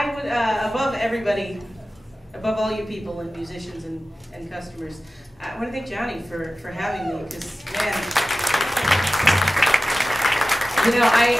I would, uh, above everybody, above all you people and musicians and, and customers, I want to thank Johnny for, for having me because, man, you know, I,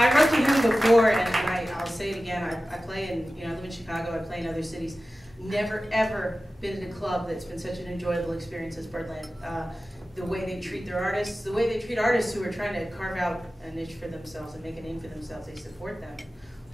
I wrote to him before and, and I, I'll say it again. I, I play in, you know, I live in Chicago, I play in other cities. Never ever been in a club that's been such an enjoyable experience as Birdland. Uh, the way they treat their artists, the way they treat artists who are trying to carve out a niche for themselves and make a name for themselves, they support them.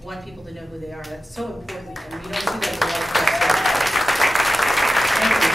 Want people to know who they are. That's so important, and you don't see that. Thank you.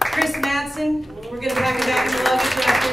Uh, Chris Madsen, we're gonna pack it back in the luggage after.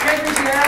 Greg Ruggiero.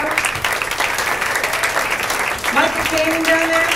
Michael Kanan down there.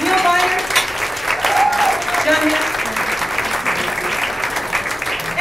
Neil Miner. John Hill.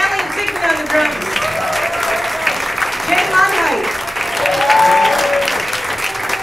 Eliot Zigmund on the drums. Jane Monheit.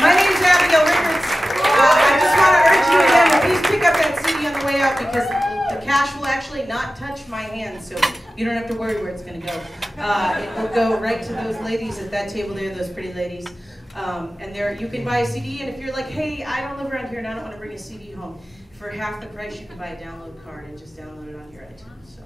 My name is Abigail Riccards. Uh, I just want to urge you again to please pick up that CD on the way because the cash will actually not touch my hand, so you don't have to worry where it's going to go. Uh, it will go right to those ladies at that table there, those pretty ladies. Um, and there, you can buy a CD, and if you're like, hey, I don't live around here and I don't want to bring a CD home, for half the price you can buy a download card and just download it on your iTunes. So,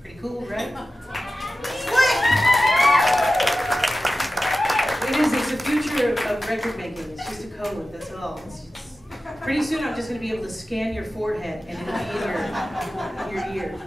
pretty cool, right? It is. It's the future of, of record making. It's just a code. That's all. It's, it's, pretty soon, I'm just going to be able to scan your forehead, and it'll be in your, your ear.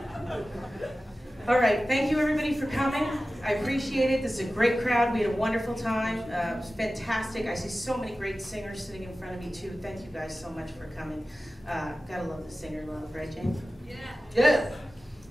All right. Thank you, everybody, for coming. I appreciate it. This is a great crowd. We had a wonderful time. Uh, it was fantastic. I see so many great singers sitting in front of me too. Thank you guys so much for coming. Uh, gotta love the singer love, right, Jane? Yeah.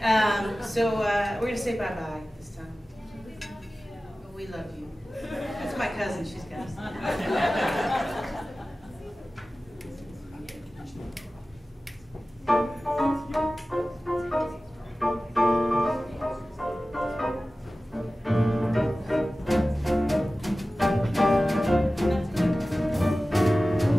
Yeah. Um, so uh, we're gonna say bye bye this time. We love you. That's my cousin. She's got us.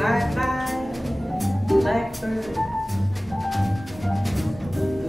Bye bye, blackbird.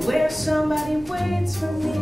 Where somebody waits for me,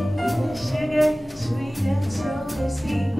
sugar, sweet, and so is he.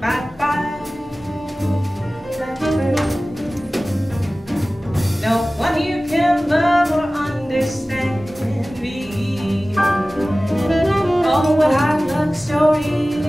Bye bye, blackbird. No one here can love or understand me. Oh, what hard luck stories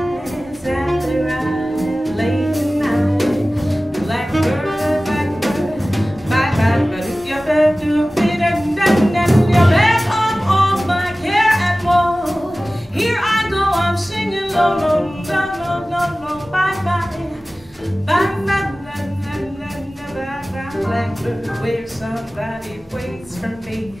Blackbird, where somebody waits for me.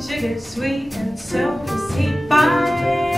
Sugar sweet and so is he. Bye,